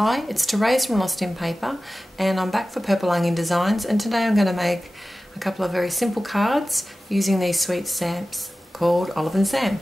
Hi, it's Therese from Lost in Paper and I'm back for Purple Onion Designs and today I'm going to make a couple of very simple cards using these sweet stamps called Olive and Sam.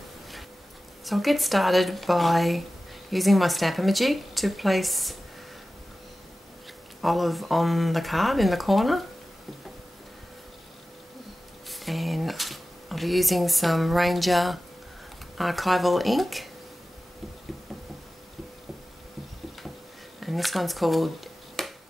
So I'll get started by using my Stamp-A-Majig to place Olive on the card in the corner and I'll be using some Ranger archival ink this one's called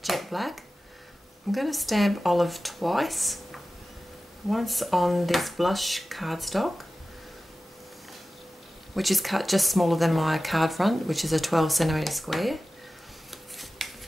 Jet Black. I'm going to stamp olive twice, once on this blush cardstock which is cut just smaller than my card front which is a 12 centimeter square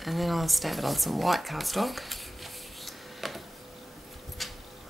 and then I'll stamp it on some white cardstock.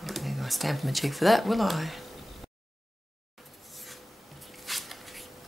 Oh, I need my Stamp-A-Majig for that, will I?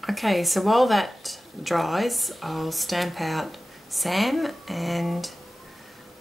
Okay, so while that dries, I'll stamp out Sam and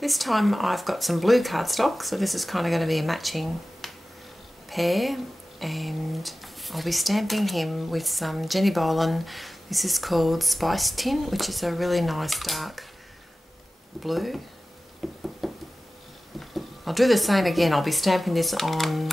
this time I've got some blue cardstock so this is kind of going to be a matching pair and I'll be stamping him with some Jenni Bowlin. This is called Spice Tin which is a really nice dark blue. I'll do the same again. I'll be stamping this on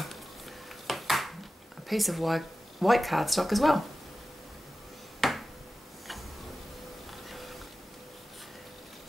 a piece of white, white cardstock as well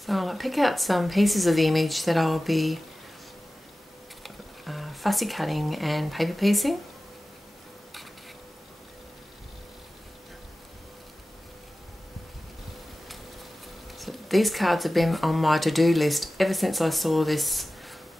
So I'll pick out some pieces of the image that I'll be uh, fussy cutting and paper piecing. So these cards have been on my to-do list ever since I saw this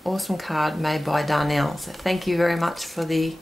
awesome card made by Darnell. So thank you very much for the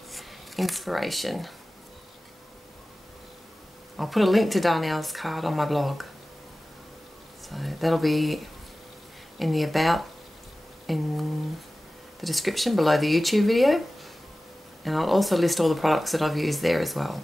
inspiration. I'll put a link to Darnell's card on my blog. So that'll be in the about in the description below the YouTube video and I'll also list all the products that I've used there as well.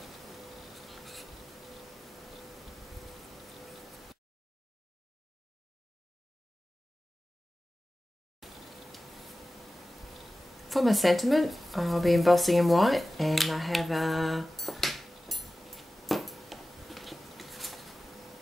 For my sentiment, I'll be embossing in white and I have a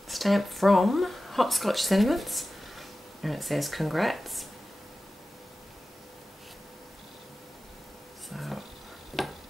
stamp from Hopscotch Sentiments and it says congrats. So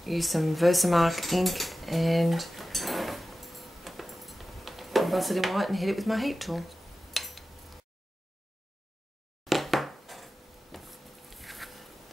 use some Versamark ink and emboss it in white and hit it with my heat tool. The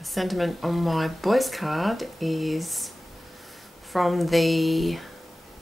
sentiment on my boys card is from the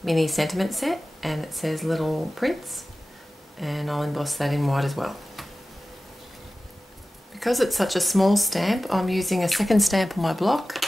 mini sentiment set and it says little prince and I'll emboss that in white as well. Because it's such a small stamp, I'm using a second stamp on my block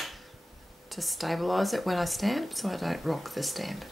to stabilise it when I stamp so I don't rock the stamp.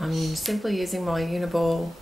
I'm simply using my Uniball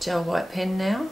gel white pen now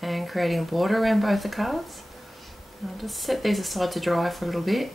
and creating a border around both the cards. I'll just set these aside to dry for a little bit.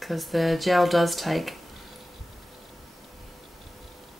Because the gel does take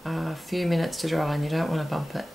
a few minutes to dry and you don't want to bump it.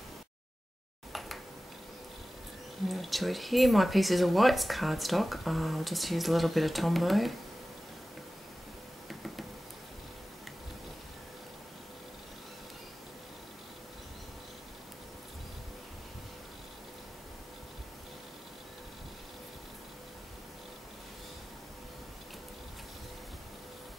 To adhere my pieces of whites cardstock, I'll just use a little bit of Tombow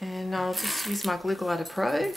and I'll just use my Glue Glider Pro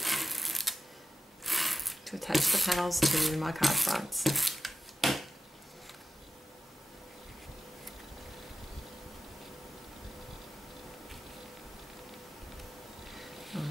to attach the panels to my card fronts.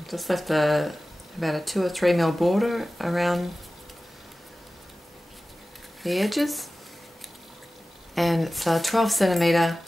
Just left a about a two or three mil border around the edges. and it's a 12 centimetre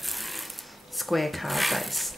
square card base.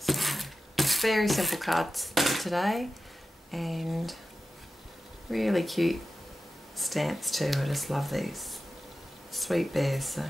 So, very simple cards today and really cute stamps too. I just love these. Sweet bears. So.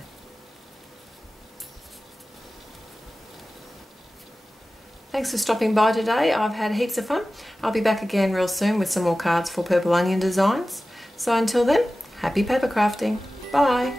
Thanks for stopping by today. I've had heaps of fun. I'll be back again real soon with some more cards for Purple Onion Designs. So until then, happy paper crafting. Bye.